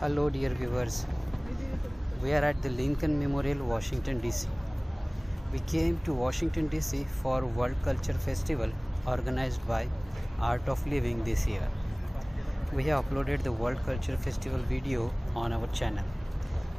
Hello, dear viewers. We are at the Lincoln Memorial, Washington, D.C. We came to Washington, D.C. for World Culture Festival organized by Art of Living this year. We have uploaded the World Culture Festival video on our channel.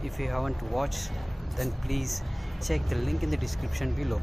If you haven't watched, then please check the link in the description below.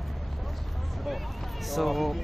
So,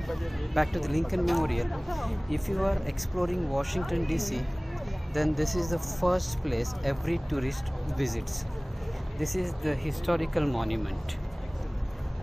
back to the Lincoln Memorial. If you are exploring Washington, D.C., then this is the first place every tourist visits. This is the historical monument.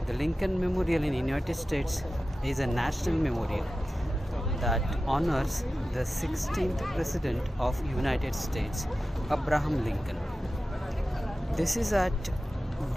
The Lincoln Memorial in United States is a national memorial that honors the 16th president of United States, Abraham Lincoln. This is at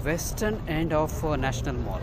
western end of National Mall.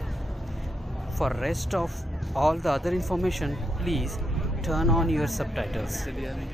For rest of all the other information, please turn on your subtitles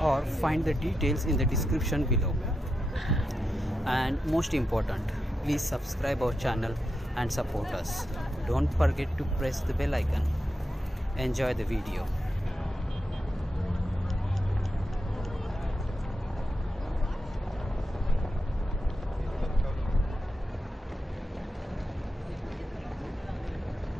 or find the details in the description below. And most important, please subscribe our channel and support us. Don't forget to press the bell icon. Enjoy the video.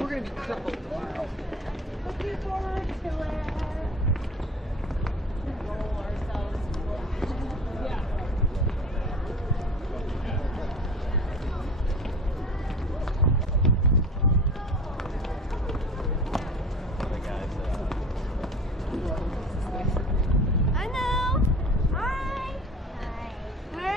We're gonna be crippled tomorrow. Looking forward to it.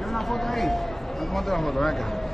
Vem na foto aí. vamos conta na foto, né, cara?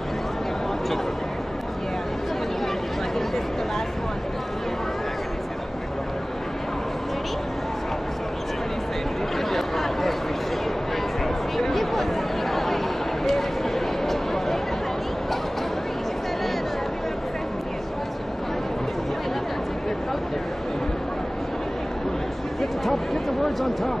Get the top. Get the words on top.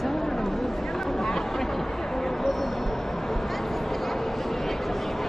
Tell her to move.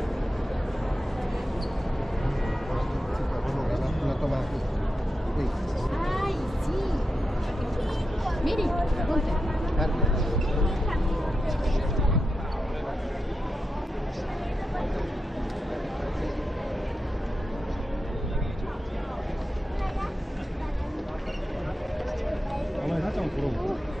한번 물어보고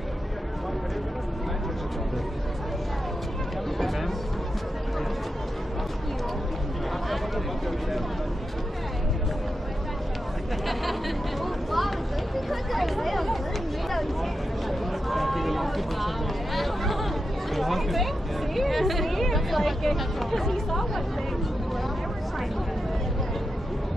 Seriously? It's like, because he saw one thing.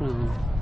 嗯